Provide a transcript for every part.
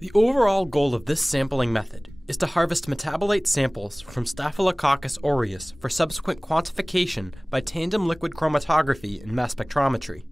The overall goal of this sampling method is to harvest metabolite samples from Staphylococcus aureus for subsequent quantification by tandem liquid chromatography and mass spectrometry.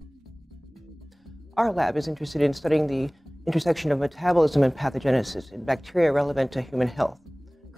Our lab is interested in studying the intersection of metabolism and pathogenesis in bacteria relevant to human health.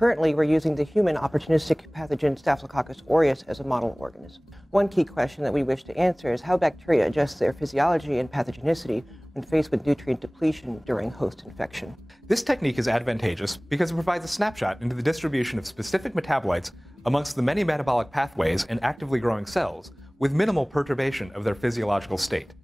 Currently, we're using the human opportunistic pathogen Staphylococcus aureus as a model organism. One key question that we wish to answer is how bacteria adjust their physiology and pathogenicity when faced with nutrient depletion during host infection. This technique is advantageous because it provides a snapshot into the distribution of specific metabolites amongst the many metabolic pathways in actively growing cells with minimal perturbation of their physiological state.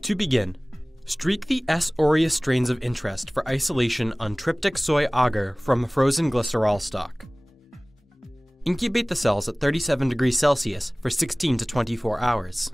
To begin, streak the S. aureus strains of interest for isolation on tryptic soy agar from frozen glycerol stock. Incubate the cells at 37 degrees Celsius for 16 to 24 hours.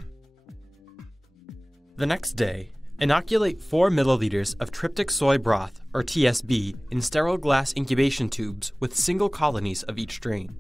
The next day, inoculate 4 milliliters of tryptic soy broth, or TSB, in sterile glass incubation tubes with single colonies of each strain.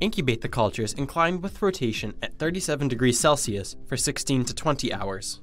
Incubate the cultures inclined with rotation at 37 degrees Celsius for 16 to 20 hours.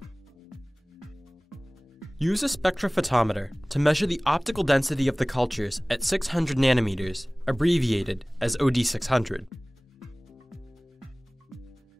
Use a spectrophotometer to measure the optical density of the cultures at 600 nanometers, abbreviated as OD600.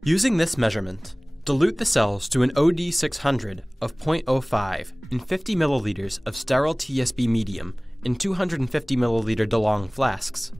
Using this measurement, dilute the cells to an OD600 of 0.05 in 50 milliliters of sterile TSB medium in 250 milliliter DeLong flasks.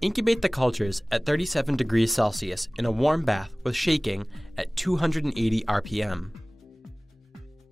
Incubate the cultures at 37 degrees Celsius in a warm bath with shaking at 280 RPM.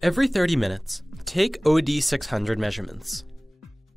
Every 30 minutes, take OD600 measurements.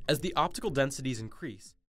As the optical densities increase,